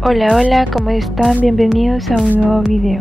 Hola, hola, ¿cómo están? Bienvenidos a un nuevo video.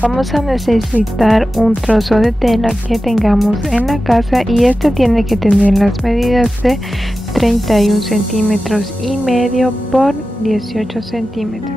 Vamos a necesitar un trozo de tela que tengamos en la casa y este tiene que tener las medidas de 31 centímetros y medio por 18 centímetros.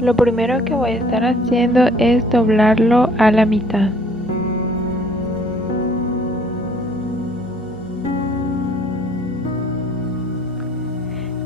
Lo primero que voy a estar haciendo es doblarlo a la mitad.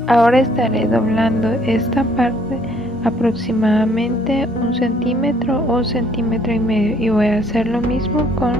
Ahora estaré doblando esta parte aproximadamente un centímetro o centímetro y medio y voy a hacer lo mismo con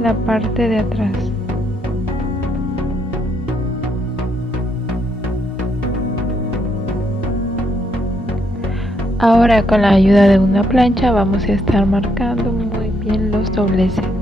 la parte de atrás. Ahora con la ayuda de una plancha vamos a estar marcando muy bien los dobleces.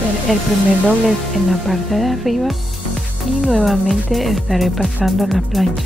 Hacer el primer doblez en la parte de arriba y nuevamente estaré pasando la plancha.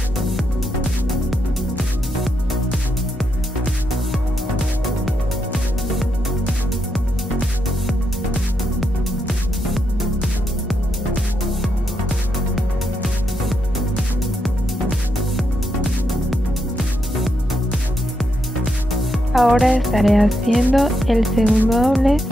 Ahora estaré haciendo el segundo doblez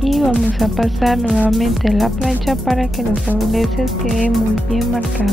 y vamos a pasar nuevamente la plancha para que los dobleces queden muy bien marcados.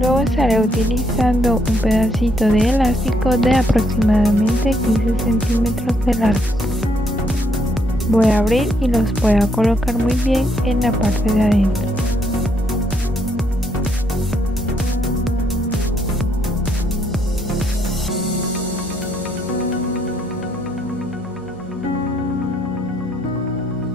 Luego estaré utilizando un pedacito de elástico de aproximadamente 15 centímetros de largo. Voy a abrir y los voy a colocar muy bien en la parte de adentro.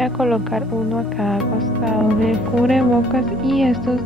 A colocar uno a cada costado del cubrebocas y estos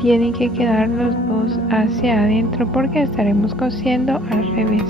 tienen que quedar los dos hacia adentro porque estaremos cosiendo al revés.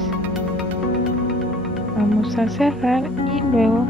Vamos a cerrar y luego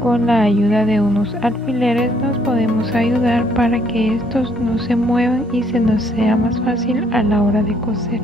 con la ayuda de unos alfileres nos podemos ayudar para que estos no se muevan y se nos sea más fácil a la hora de coser.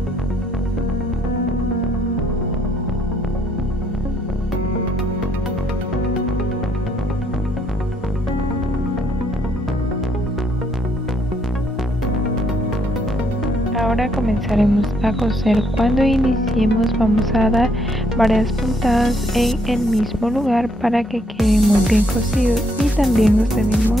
Ahora comenzaremos a coser. Cuando iniciemos vamos a dar varias puntadas en el mismo lugar para que quede muy bien cosido y también nos tenemos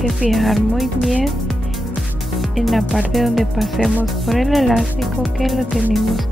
que fijar muy bien en la parte donde pasemos por el elástico que lo tenemos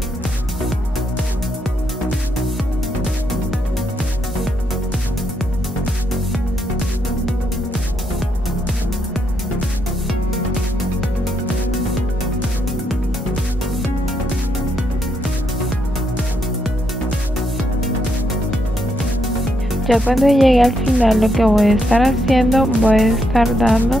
ya cuando llegue al final lo que voy a estar haciendo voy a estar dando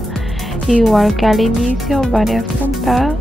igual que al inicio varias puntadas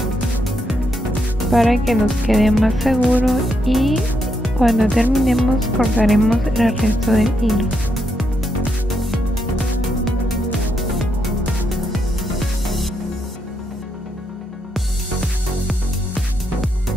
para que nos quede más seguro y cuando terminemos cortaremos el resto del hilo.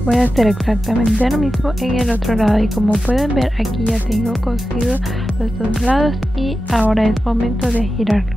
Voy a hacer exactamente lo mismo en el otro lado y como pueden ver aquí ya tengo cosido los dos lados y ahora es momento de girarlo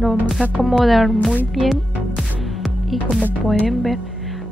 lo vamos a acomodar muy bien y como pueden ver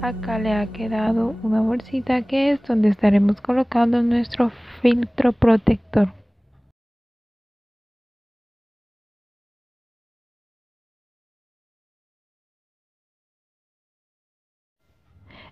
acá le ha quedado una bolsita que es donde estaremos colocando nuestro filtro protector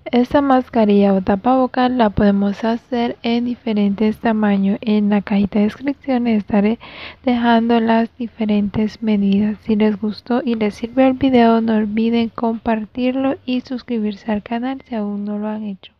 Esta mascarilla o tapabocas la podemos hacer en diferentes tamaños. En la cajita de descripción estaré dejando las diferentes medidas. Si les gustó y les sirvió el video no olviden compartirlo y suscribirse al canal si aún no lo han hecho.